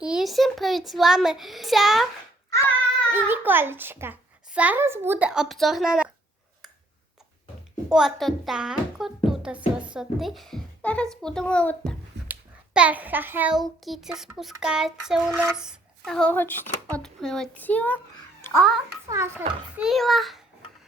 І всім привіт з вами Ся і Ніколечка. Зараз буде обзор на от отак, от тут з висоти. Зараз будемо отак. Перша Hello Kitty спускається у нас на горочці. От прилетіла. От Саша ціла.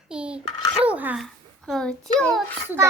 І друга прилетіла от сюди.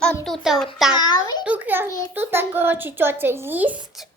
От тут отак. Тут, тут, коротше, тьотя їсть.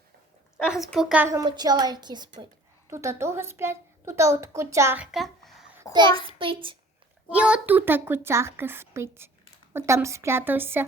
Зараз покажемо які спить. Тут друга сплять, тут от кучарка теж спить. І от тут котярка спить. От там спрятався.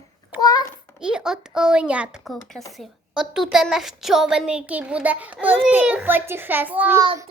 І от оленятко красиве. От тут наш човен, який буде пливти у путешестві.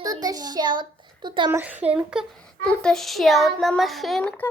Тут ще от, тут машинка, тут ще одна машинка.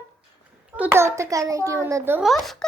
Тут от така надівна дорожка.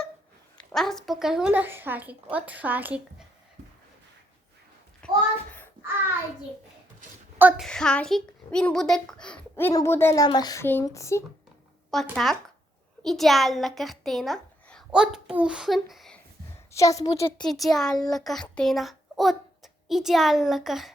Зараз покажу наш шарик. От шарик. От Адік. От шарик, він буде, він буде на машинці. Отак. Ідеальна картина. От Пушин. Зараз буде ідеальна картина. От ідеальна картина.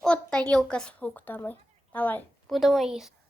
От тарілка з фруктами. Давай, будемо їсти.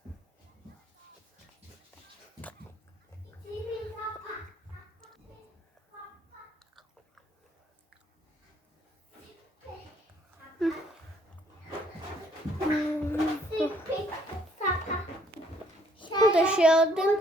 Тут ще один.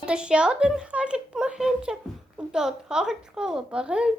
Тут ще один шарик в машинці. Тут от горочка, лабіринт.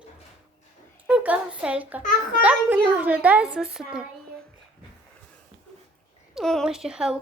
І каруселька. Так він виглядає з висоти. Ось ще Hello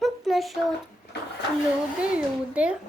Тут наші люди, люди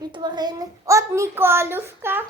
і тварини. От Ніколюшка.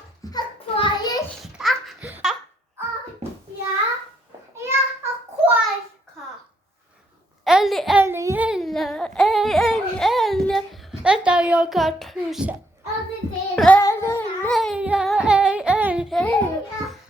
Это я Катруся. Елли, Елла, ей, ей, ей.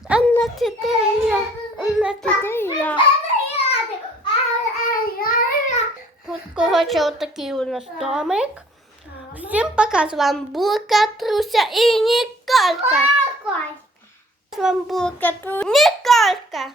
Анна Тидея, Анна Тидея. Тут, коротше, отакий у нас домик. Всім пока, з вами була Катруся і Ніколька. З вами була Катруся Ніколька.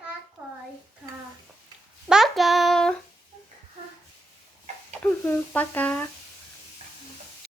Пока. Мгм, Пока.